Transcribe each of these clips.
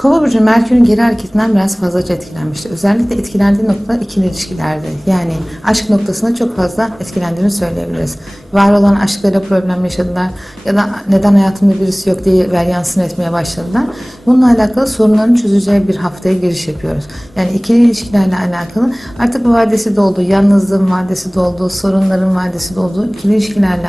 Kova burcu Merkür'ün geri hareketinden biraz fazlaca etkilenmişti. Özellikle etkilendiği nokta ikili ilişkilerde. Yani aşk noktasında çok fazla etkilendiğini söyleyebiliriz. Var olan aşklarıyla problem yaşadılar ya da neden hayatımda birisi yok diye veryansın etmeye başladılar. Bununla alakalı sorunların çözeceği bir haftaya giriş yapıyoruz. Yani ikili ilişkilerle alakalı artık bu vadesi doldu, yalnızlığın vadesi doldu, sorunların vadesi doldu. İkili ilişkilerle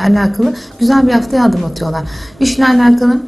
alakalı güzel bir haftaya adım atıyorlar. İşle alakalı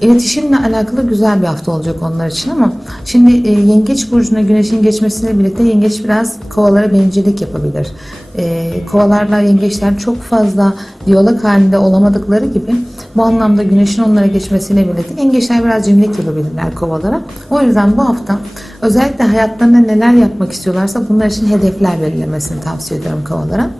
İletişimle alakalı güzel bir hafta olacak onlar için ama şimdi e, Yengeç burcuna güneşin geçmesiyle birlikte Yengeç biraz kovalara bencillik yapabilir. E, kovalarla yengeçler çok fazla diyalog halinde olamadıkları gibi bu anlamda güneşin onlara geçmesiyle birlikte yengeçler biraz cimrilik yapabilirler kovalara. O yüzden bu hafta özellikle hayatlarında neler yapmak istiyorlarsa bunlar için hedefler belirlemesini tavsiye ediyorum kovalara.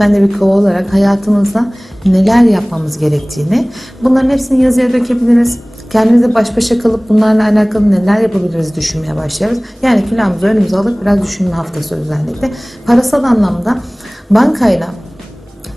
Ben de bir kova olarak hayatımızda neler yapmamız gerektiğini bunların hepsini yazıya dökebiliriz. Kendimize baş başa kalıp bunlarla alakalı neler yapabiliriz düşünmeye başlıyoruz. Yani planımızı önümüze alıp biraz düşünme haftası özellikle. Parasal anlamda bankayla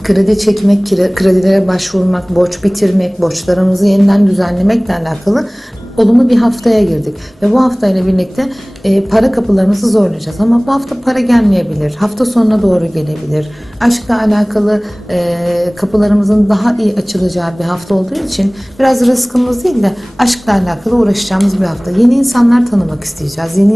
kredi çekmek, kredilere başvurmak, borç bitirmek, borçlarımızı yeniden düzenlemekle alakalı olumlu bir haftaya girdik. Ve bu haftayla birlikte e, para kapılarımızı zorlayacağız. Ama bu hafta para gelmeyebilir. Hafta sonuna doğru gelebilir. Aşkla alakalı e, kapılarımızın daha iyi açılacağı bir hafta olduğu için biraz rızkımız değil de aşkla alakalı uğraşacağımız bir hafta. Yeni insanlar tanımak isteyeceğiz. Yeni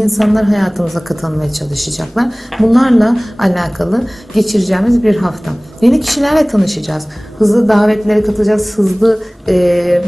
insanlar hayatımıza katılmaya çalışacaklar. Bunlarla alakalı geçireceğimiz bir hafta. Yeni kişilerle tanışacağız. Hızlı davetlere katılacağız. Hızlı e,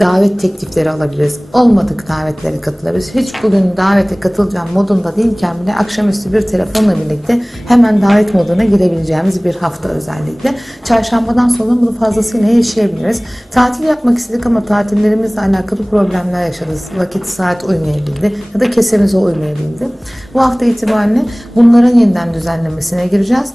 davet teklifleri alabiliriz. Olmadık davetlere katılabiliriz. Hiç bugün davete katılacağım modunda değilken bile akşamüstü bir telefonla birlikte hemen davet moduna girebileceğimiz bir hafta özellikle. Çarşambadan sonra bunu fazlasıyla yaşayabiliriz. Tatil yapmak istedik ama tatillerimizle alakalı problemler yaşarız. Vakit saat uymayabildi ya da kesemize uymayabildi. Bu hafta itibariyle bunların yeniden düzenlemesine gireceğiz.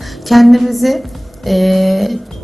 Kendimizi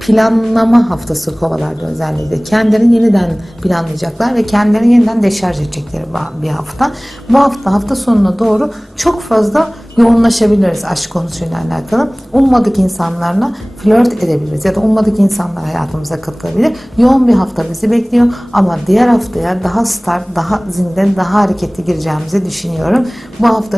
planlama haftası kovalarda özellikle. Kendilerini yeniden planlayacaklar ve kendilerini yeniden deşarj edecekleri bir hafta. Bu hafta hafta sonuna doğru çok fazla yoğunlaşabiliriz aşk konusuyla alakalı. Ummadık insanlarla flört edebiliriz ya da ummadık insanlar hayatımıza katılabilir. Yoğun bir hafta bizi bekliyor ama diğer haftaya daha start, daha zinde, daha hareketli gireceğimizi düşünüyorum. Bu hafta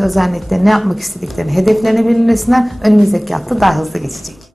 özellikle ne yapmak istediklerini, hedeflerini belirlesinler. Önümüzdeki hafta daha hızlı geçecek.